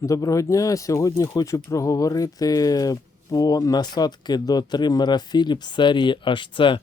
Доброго дня. Сьогодні хочу проговорити по насадки до тримера Philips серії HC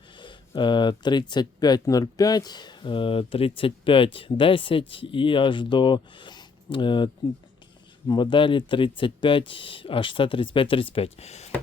е, 3505, е, 3510 і аж до е, моделі 35 HC 3535.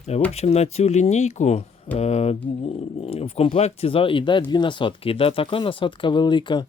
Е, В общем, на цю лінійку е, в комплекті йде дві насадки. Йде така насадка велика.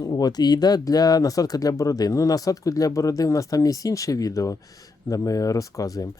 От, і йде для насадка для бороди. Ну, насадку для бороди у нас там є інше відео, де ми розказуємо.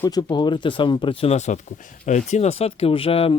Хочу поговорити саме про цю насадку. Е, Ці насадки вже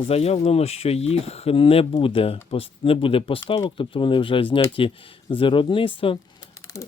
заявлено, що їх не буде, не буде поставок, тобто вони вже зняті з виробництва.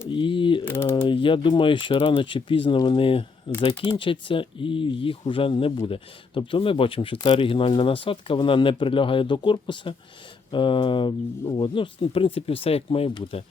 І е, я думаю, що рано чи пізно вони закінчаться і їх вже не буде. Тобто ми бачимо, що це оригінальна насадка, вона не прилягає до корпуса. Е, ну, в принципі, все як має бути.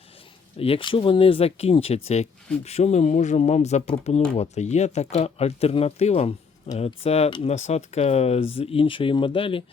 Якщо вони закінчаться, що ми можемо вам запропонувати? Є така альтернатива. е, Це насадка з іншої моделі,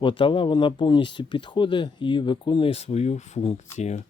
от, але вона повністю підходить і виконує свою функцію.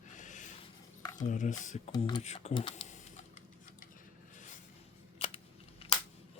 Зараз, секундочку.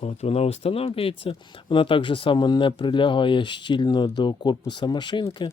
От Вона встановлюється. Вона так само не прилягає щільно до корпуса машинки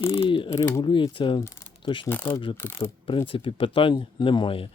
і регулюється точно так же. Тобто, в принципі, питань немає.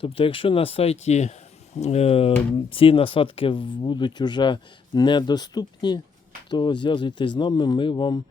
Тобто, якщо на сайті е, ці насадки будуть вже недоступні, то зв'язуйтесь з нами, ми вам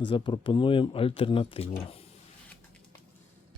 запропонуємо альтернативу.